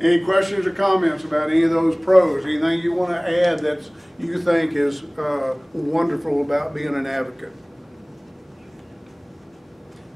Any questions or comments about any of those pros? Anything you want to add that you think is uh, wonderful about being an advocate?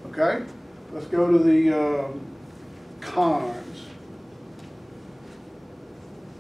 Okay, let's go to the um, cons.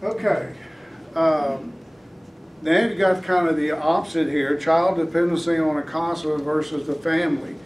Okay. um, Then you got kind of the opposite here, child dependency on a CASA versus the family.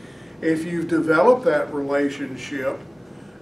If you've developed that relationship,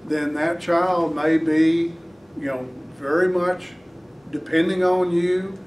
then that child may be, you know, very much depending on you,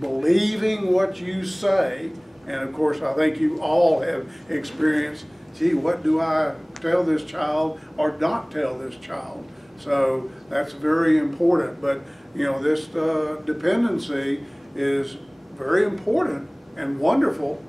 believing what you say. And of course, I think you all have experienced, gee, what do I tell this child or not tell this child? So that's very important. But, you know, this uh, dependency is very important and wonderful,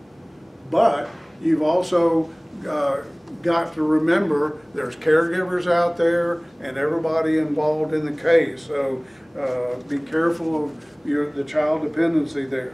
but you've also uh, got to remember there's caregivers out there and everybody involved in the case. So uh, be careful of your, the child dependency there.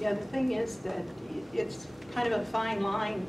Yeah, the thing is that it's kind of a fine line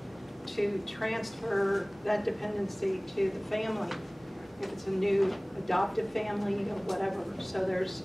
to transfer that dependency to the family, if it's a new adoptive family or whatever. So there's,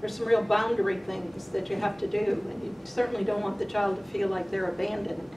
there's some real boundary things that you have to do, and you certainly don't want the child to feel like they're abandoned.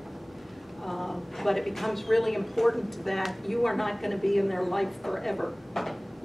Uh, But it becomes really important that you are not going to be in their life forever.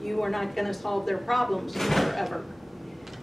You are not going to solve their problems forever.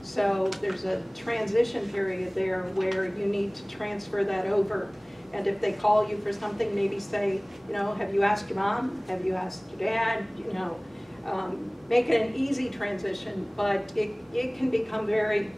So there's a transition period there where you need to transfer that over. And if they call you for something, maybe say, you know, have you asked your mom? Have you asked your dad? You know, um, make it an easy transition, but it, it can become very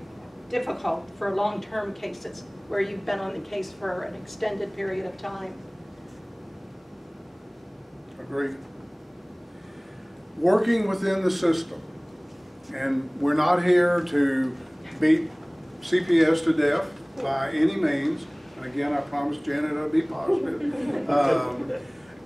difficult for long-term cases where you've been on the case for an extended period of time. Agreed. Working within the system. And we're not here to beat CPS to death by any means. And again, I promise Janet I'll be positive. Um,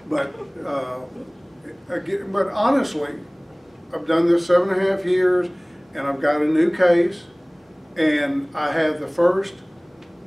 But, uh, again, but honestly, I've done this seven and a half years and I've got a new case. And I have the first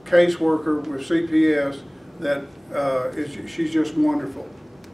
caseworker with CPS that uh, is, she's just wonderful.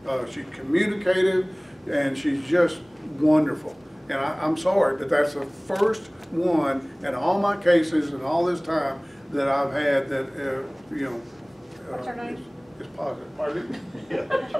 Uh, She's communicative and she's just wonderful. And I, I'm sorry, but that's the first one in all my cases and all this time that I've had that, uh, you know. uh, What's her name? is- Is positive. Pardon?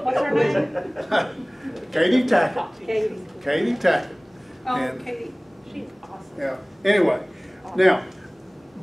What's her name? Katie Tackett. Katie. Katie Tackett. Oh, And- Katie. She's awesome. Yeah, anyway, now,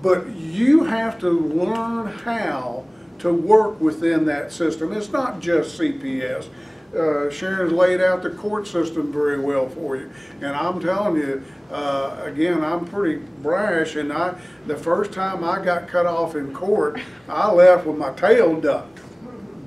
but you have to learn how to work within that system. It's not just CPS. Uh, Sharon's laid out the court system very well for you. And I'm telling you, uh, again, I'm pretty brash and I, the first time I got cut off in court, I left with my tail ducked,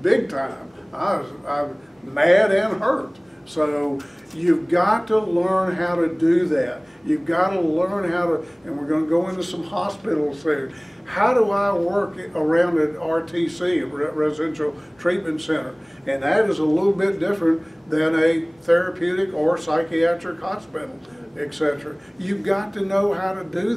big time. I was, I was mad and hurt. So you've got to learn how to do that. You've got to learn how to, and we're going to go into some hospitals soon. How do I work around an RTC, a residential treatment center? And that is a little bit different than a therapeutic or psychiatric hospital, et cetera. You've got to know how to do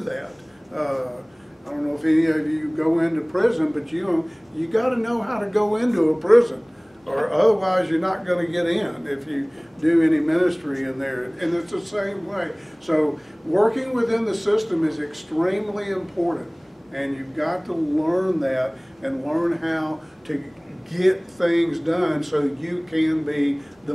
that. Uh, I don't know if any of you go into prison, but you, you got to know how to go into a prison or otherwise you're not going to get in if you do any ministry in there. And it's the same way. So working within the system is extremely important. And you've got to learn that and learn how to get things done so you can be the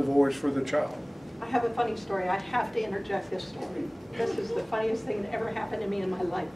voice for the child. I have a funny story. I have to interject this story. This is the funniest thing that ever happened to me in my life.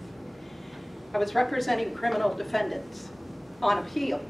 I was representing criminal defendants on appeal.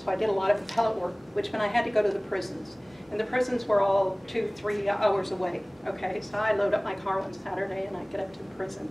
So I did a lot of appellate work, which meant I had to go to the prisons. And the prisons were all two, three hours away, okay? So I load up my car one Saturday and I get up to the prison.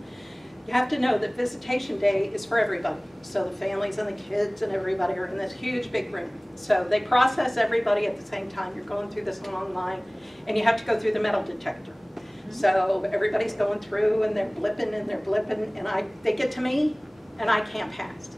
You have to know that visitation day is for everybody. So the families and the kids and everybody are in this huge big room. So they process everybody at the same time. You're going through this long line and you have to go through the metal detector. Mm-hmm. So everybody's going through and they're blipping and they're blipping and I, they get to me and I can't pass.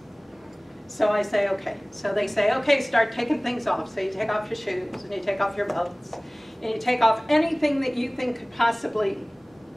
So I say, okay. So they say, okay, start taking things off. So you take off your shoes and you take off your belts and you take off anything that you think could possibly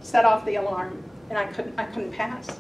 set off the alarm. And I couldn't, I couldn't pass.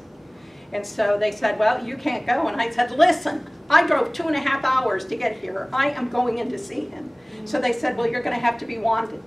And so they said, well, you can't go. And I said, listen, I drove two and a half hours to get here. I am going in to see him. So they said, well, you're going to have to be wanted.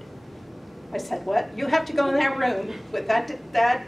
I said, what? You have to go in that room with that, that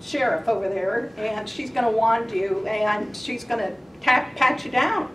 sheriff over there, and she's gonna wand you, and she's gonna tap, pat you down.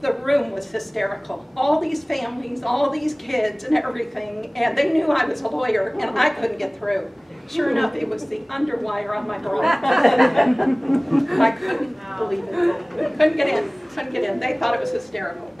The room was hysterical. All these families, all these kids and everything, and they knew I was a lawyer, and I couldn't get through. Sure enough, it was the underwire on my bra. I couldn't believe it. Couldn't get in, couldn't get in. They thought it was hysterical.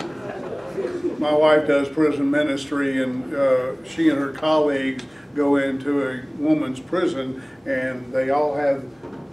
My wife does prison ministry and uh, she and her colleagues go into a woman's prison and they all have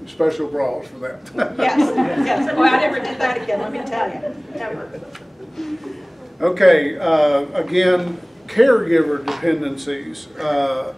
special bras for that. Yes, yes. Well, I never did that again, let me tell you, never. Okay, uh, again, caregiver dependencies. uh,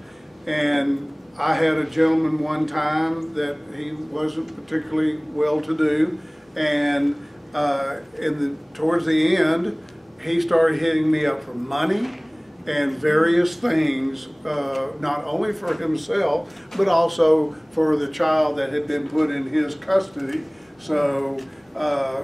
And I had a gentleman one time that he wasn't particularly well-to-do. And uh, in the, towards the end, he started hitting me up for money and various things, uh, not only for himself, but also for the child that had been put in his custody. So uh,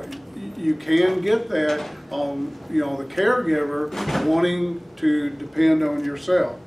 you can get that on, you know, the caregiver wanting to depend on yourself.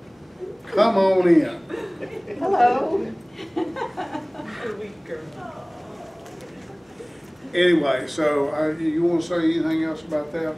Come on in. Hello. Anyway, so uh, you want to say anything else about that?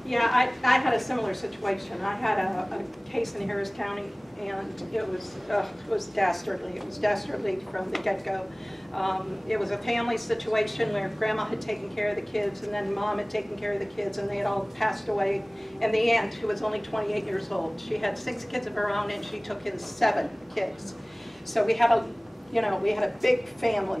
Yeah, I, I had a similar situation. I had a, a case in Harris County, and it was, uh, it was dastardly. It was dastardly from the get-go. Um, it was a family situation where grandma had taken care of the kids, and then mom had taken care of the kids, and they had all passed away. And the aunt, who was only 28 years old, she had six kids of her own, and she took in seven kids. So we had a, you know, we had a big family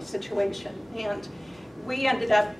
situation, and we ended up,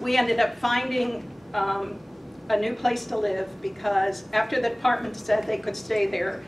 we ended up finding um, a new place to live because after the department said they could stay there,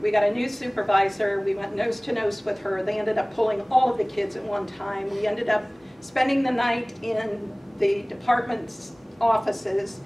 we got a new supervisor, we went nose to nose with her, they ended up pulling all of the kids at one time. We ended up spending the night in the department's offices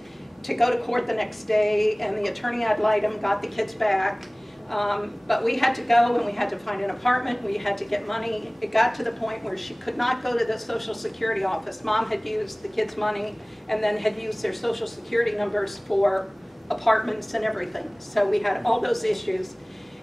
to go to court the next day, and the attorney ad litem got the kids back. Um, But we had to go and we had to find an apartment, we had to get money. It got to the point where she could not go to the social security office. Mom had used the kids' money and then had used their social security numbers for apartments and everything. So we had all those issues.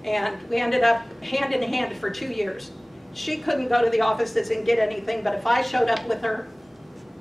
And we ended up hand in hand for two years. She couldn't go to the offices and get anything, but if I showed up with her,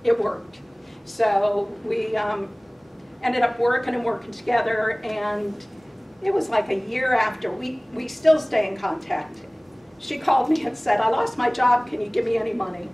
it worked. So we um, ended up working and working together, and it was like a year after. We, we still stay in contact. She called me and said, I lost my job, can you give me any money?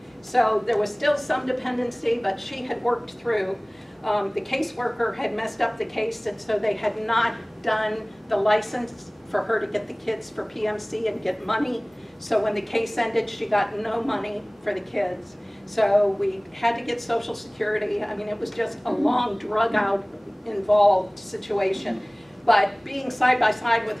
So there was still some dependency, but she had worked through. Um, The caseworker had messed up the case, and so they had not done the license for her to get the kids for PMC and get money. So when the case ended, she got no money for the kids. So we had to get social security. I mean, it was just a long, drug-out, involved situation. But being side by side with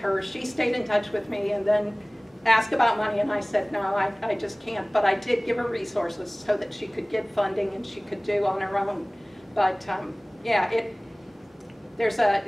her, she stayed in touch with me and then asked about money, and I said, no, I, I just can't. But I did give her resources so that she could get funding and she could do on her own. But, um, yeah, it, there's a,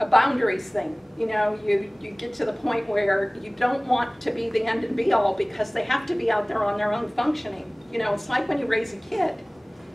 a boundaries thing. You know, you, you get to the point where you don't want to be the end and be all because they have to be out there on their own functioning. You know, it's like when you raise a kid.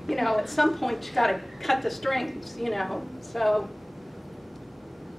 You know, at some point you gotta cut the strings, you know, so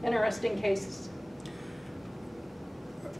interesting cases.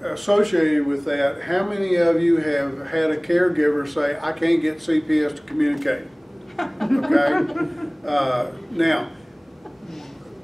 Associated with that, how many of you have had a caregiver say, I can't get CPS to communicate? Okay? Uh, Now,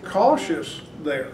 cautious there,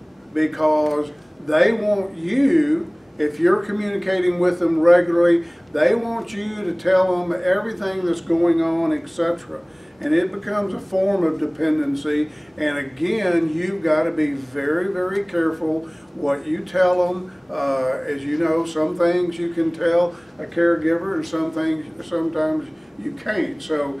because they want you, if you're communicating with them regularly, they want you to tell them everything that's going on, et cetera. And it becomes a form of dependency, and again, you've got to be very, very careful what you tell them. Uh, as you know, some things you can tell a caregiver, and some things, sometimes you can't. So,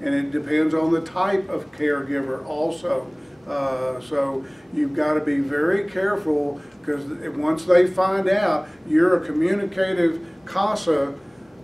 and it depends on the type of caregiver also. Uh, So you've got to be very careful because once they find out you're a communicative CASA,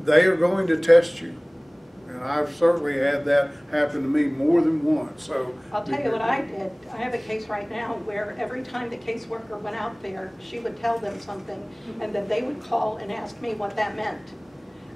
they are going to test you. And I've certainly had that happen to me more than once, so. I'll tell you what I did. I have a case right now where every time the caseworker went out there, she would tell them something, and then they would call and ask me what that meant.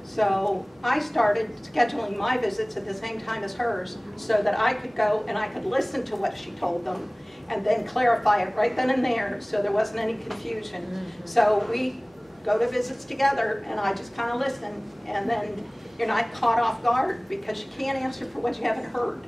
So I started scheduling my visits at the same time as hers, so that I could go and I could listen to what she told them, and then clarify it right then and there, so there wasn't any confusion. Mm-hmm. So we go to visits together, and I just kind of listen, and then you're not caught off guard, because you can't answer for what you haven't heard.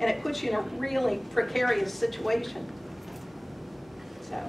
And it puts you in a really precarious situation. So,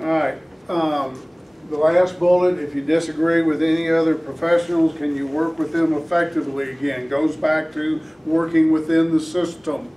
All right, um, the last bullet, if you disagree with any other professionals, can you work with them effectively again? Goes back to working within the system,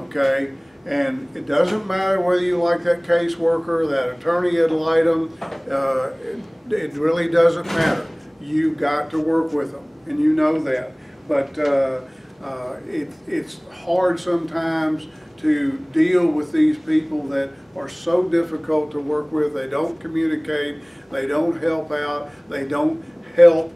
okay? And it doesn't matter whether you like that caseworker, that attorney ad litem, uh, it- it really doesn't matter. You got to work with them, and you know that. But, uh, uh, it, it's hard sometimes to deal with these people that are so difficult to work with. They don't communicate, they don't help out, they don't help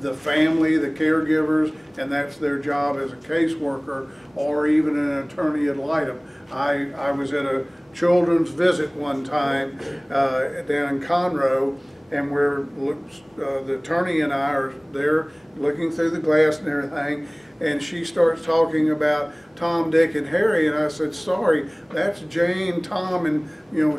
the family, the caregivers, and that's their job as a caseworker or even an attorney ad litem. I, I was at a children's visit one time uh, down in Conroe, and we're, uh, the attorney and I are there looking through the glass and everything, and she starts talking about Tom, Dick, and Harry, and I said, sorry, that's Jane, Tom, and, you know,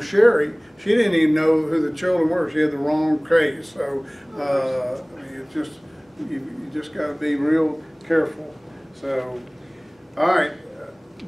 Sherry. She didn't even know who the children were, she had the wrong case, so, uh, I mean, it's just, you, you just gotta be real careful, so. All right,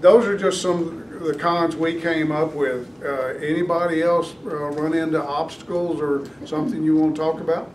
those are just some the cons we came up with. Uh, Anybody else uh, run into obstacles or something you want to talk about?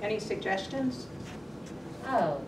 any suggestions? Oh,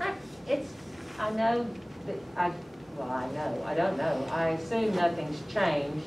I- it's, I know that, I, well, I know, I don't know, I assume nothing's changed.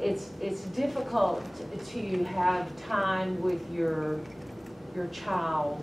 It's, it's difficult to have time with your, your child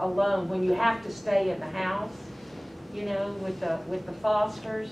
alone when you have to stay in the house, you know, with the, with the fosters.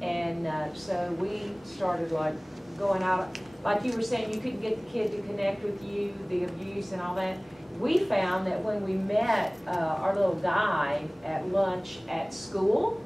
And uh, so we started like going out, like you were saying, you couldn't get the kid to connect with you, the abuse and all that. We found that when we met uh, our little guy at lunch at school,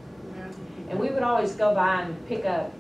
and we would always go by and pick up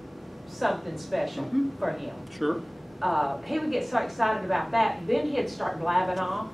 something special Mhm. for him. Sure. Uh, he would get so excited about that, then he'd start blabbing off.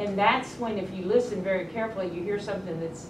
And that's when, if you listen very carefully, you hear something that's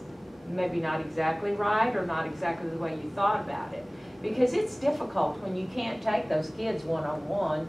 maybe not exactly right or not exactly the way you thought about it. Because it's difficult when you can't take those kids one-on-one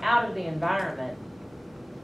out of the environment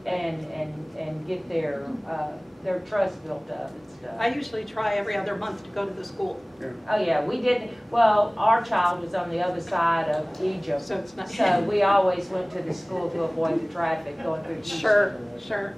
and, and, and get their, uh, their trust built up and stuff. I usually try every other month to go to the school, Oh, yeah, we did, well, our child was on the other side of Egypt. so it's not. So we always went to the school to avoid the traffic going through. Houston. Sure, sure.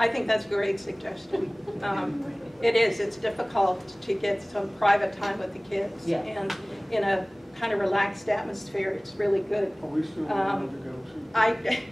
I think that's a great suggestion. Um, It is, it's difficult to get some private time with the kids. Yeah. And in a kind of relaxed atmosphere, it's really good. Are we still Um, to go see? I,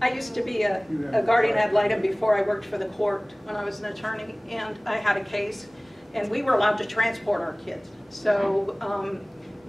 I used to be a, a guardian ad litem before I worked for the court when I was an attorney, and I had a case, and we were allowed to transport our kids. So, um,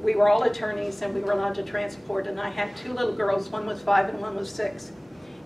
we were all attorneys and we were allowed to transport, and I had two little girls, one was five and one was six.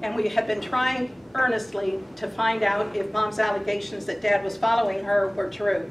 And we had been trying earnestly to find out if mom's allegations that dad was following her were true.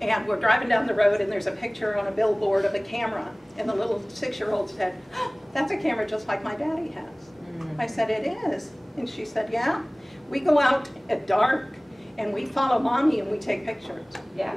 And we're driving down the road and there's a picture on a billboard of a camera, and the little six-year-old said, "Oh, that's a camera just like my daddy has. I said, it is. And she said, yeah. We go out at dark and we follow mommy and we take pictures. Yeah,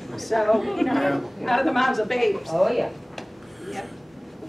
So, you know, out of the mouths of babes. oh, yeah. Yeah.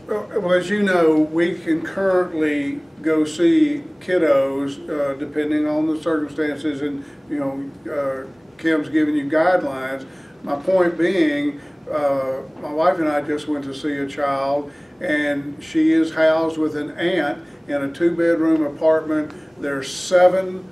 Well, as you know, we can currently go see kiddos, uh, depending on the circumstances, and, you know, uh, Kim's giving you guidelines. My point being, uh, my wife and I just went to see a child, and she is housed with an aunt in a two-bedroom apartment. There's seven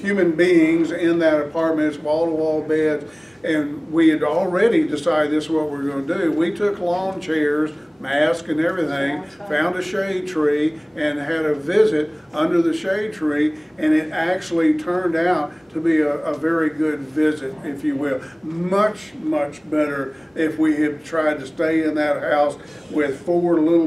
human beings in that apartment, it's wall-to-wall beds, and we had already decided this is what we're gonna do. We took lawn chairs, mask and everything, found a shade tree, and had a visit under the shade tree, and it actually turned out to be a, a very good visit, if you will. Much, much better if we had tried to stay in that house with four little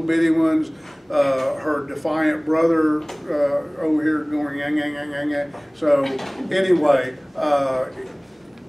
bitty ones, uh, her defiant brother uh, over here going yang yang yang yang yang. So anyway, uh,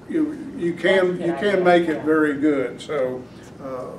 you you can you can make it very good. So uh,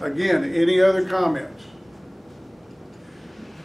again, any other comments?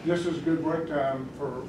This is good break time for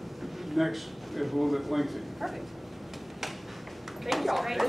next is a little bit lengthy. Perfect. Thank you great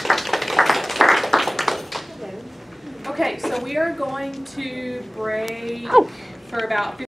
job. Okay, so we are going to break for about